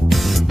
Bye.